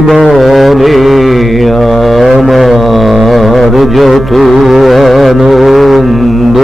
জীবনে আমার যত আনন্দ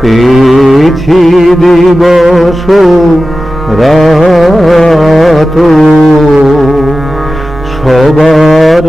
পেয়েছি দিবস রাত। সবার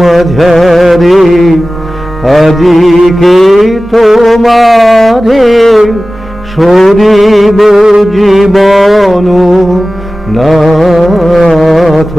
মাঝারে আজিকে তোমারে শরীর জীবন নাথ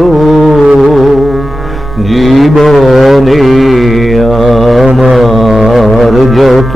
জীবনে আমার যত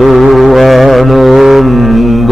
আনন্দ।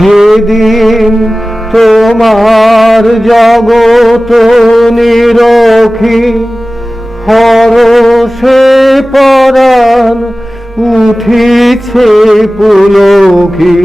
যেদিন তোমার জগত নিরখি হরসে পরাণ উঠিছে পুলকি,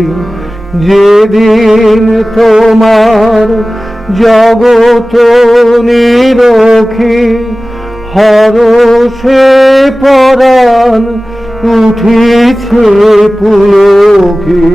যেদিন তোমার জগত নিরখি হরসে পরাণ উঠিছে পুলকি।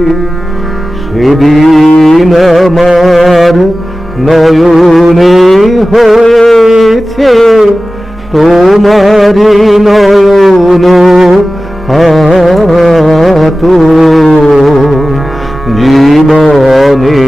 সেদিন আমার নয়নে হয়েছে তোমারি নয়ন জীবনে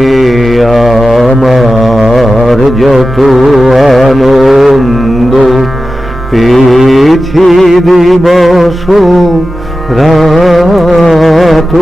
আমার যত আনন্দ পেয়েছি দিবস রাত।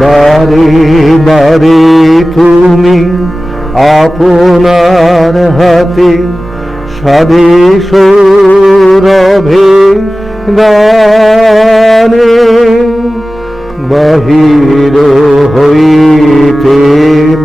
বারে বারে তুমি আপনার হাতে রভে গানে বাহির হইতে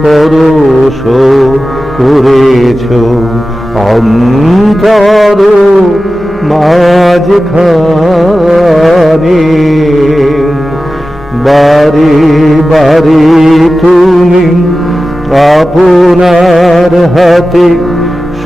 পরশ করেছ অন্তর মাঝখানে। বারে বারে তুমি আপনার হাতে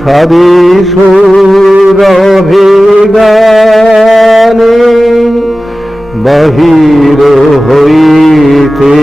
স্বাদেশ রভে গানে বাহির হইতে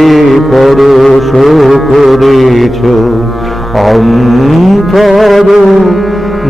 পরশ করেছ অন্তর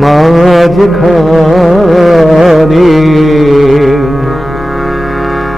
মাঝখানে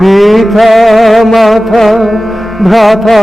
পিতা মাথা ভ্রাতা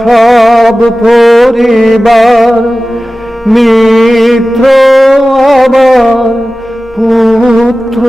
সব পরিবার মিত্র আমার, পুত্র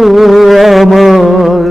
আমার,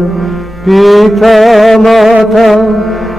পিতা, মাতা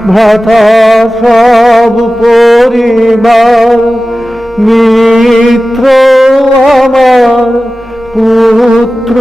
ভ্রাতা সব পরিবার। মিত্র আমার, পুত্র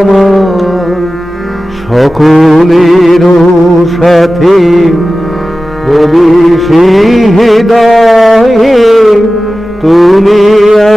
আমার, সকলের সাথে বলিসি হৃদয়ে তুমি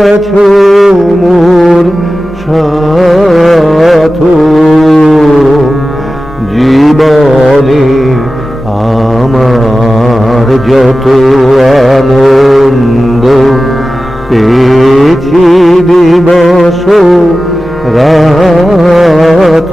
আছো মোর সাথ। জীবনে আমার যত আনন্দ পেয়েছি দিবস রাত।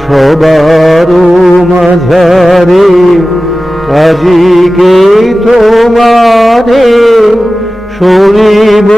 সবার মাঝারে আজিকে তোমারে শরীব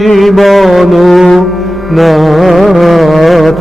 জীবন নাথ।